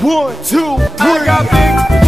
One, two, three. I got big.